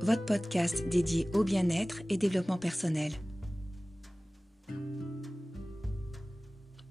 votre podcast dédié au bien-être et développement personnel.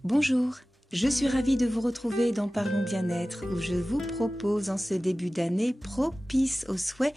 Bonjour, je suis ravie de vous retrouver dans Parlons bien-être où je vous propose en ce début d'année propice au souhait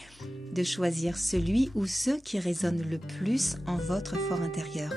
de choisir celui ou ceux qui résonnent le plus en votre fort intérieur.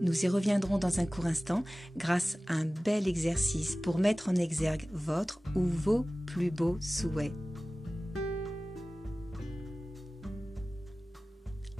Nous y reviendrons dans un court instant grâce à un bel exercice pour mettre en exergue votre ou vos plus beaux souhaits.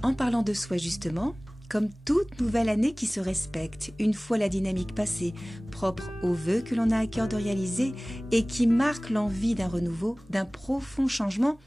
En parlant de soi justement, comme toute nouvelle année qui se respecte, une fois la dynamique passée, propre aux vœux que l'on a à cœur de réaliser et qui marque l'envie d'un renouveau, d'un profond changement,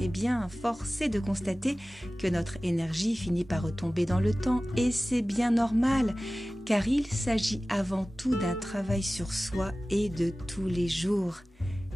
eh bien, force est de constater que notre énergie finit par retomber dans le temps et c'est bien normal, car il s'agit avant tout d'un travail sur soi et de tous les jours.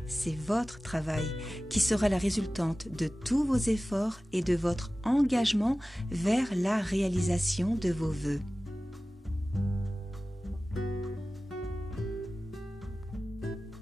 C'est votre travail qui sera la résultante de tous vos efforts et de votre engagement vers la réalisation de vos voeux.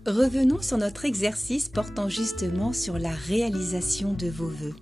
Revenons sur notre exercice portant justement sur la réalisation de vos voeux.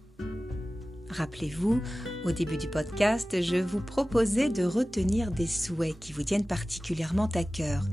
Rappelez-vous, au début du podcast, je vous proposais de retenir des souhaits qui vous tiennent particulièrement à cœur.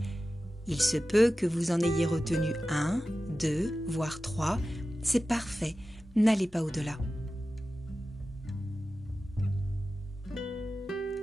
Il se peut que vous en ayez retenu un, deux, voire trois. C'est parfait, n'allez pas au-delà.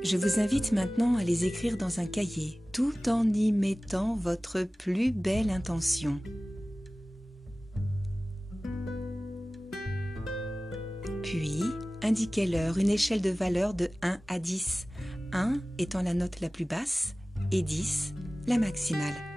Je vous invite maintenant à les écrire dans un cahier, tout en y mettant votre plus belle intention. Puis, indiquez-leur une échelle de valeur de 1 à 10, 1 étant la note la plus basse et 10 la maximale.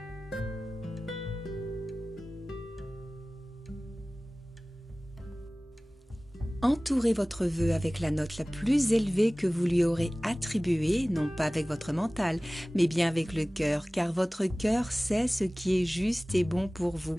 Entourez votre vœu avec la note la plus élevée que vous lui aurez attribuée, non pas avec votre mental, mais bien avec le cœur, car votre cœur sait ce qui est juste et bon pour vous.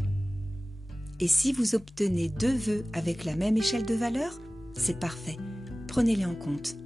Et si vous obtenez deux vœux avec la même échelle de valeur, c'est parfait. Prenez-les en compte.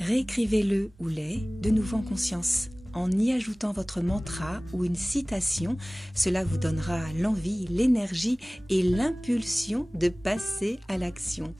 Réécrivez-le ou les de nouveau en conscience en y ajoutant votre mantra ou une citation. Cela vous donnera l'envie, l'énergie et l'impulsion de passer à l'action.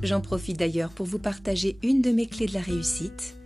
J'en profite d'ailleurs pour vous partager une de mes clés de la réussite.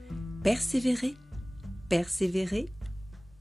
Persévérer, persévérer,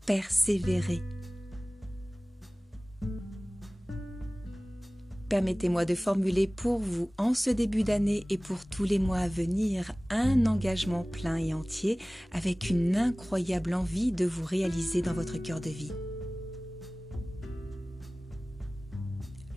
persévérer. Permettez-moi de formuler pour vous en ce début d'année et pour tous les mois à venir un engagement plein et entier avec une incroyable envie de vous réaliser dans votre cœur de vie.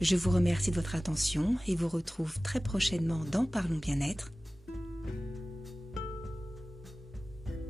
Je vous remercie de votre attention et vous retrouve très prochainement dans Parlons bien-être.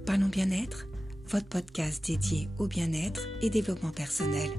Parlons bien-être, votre podcast dédié au bien-être et développement personnel.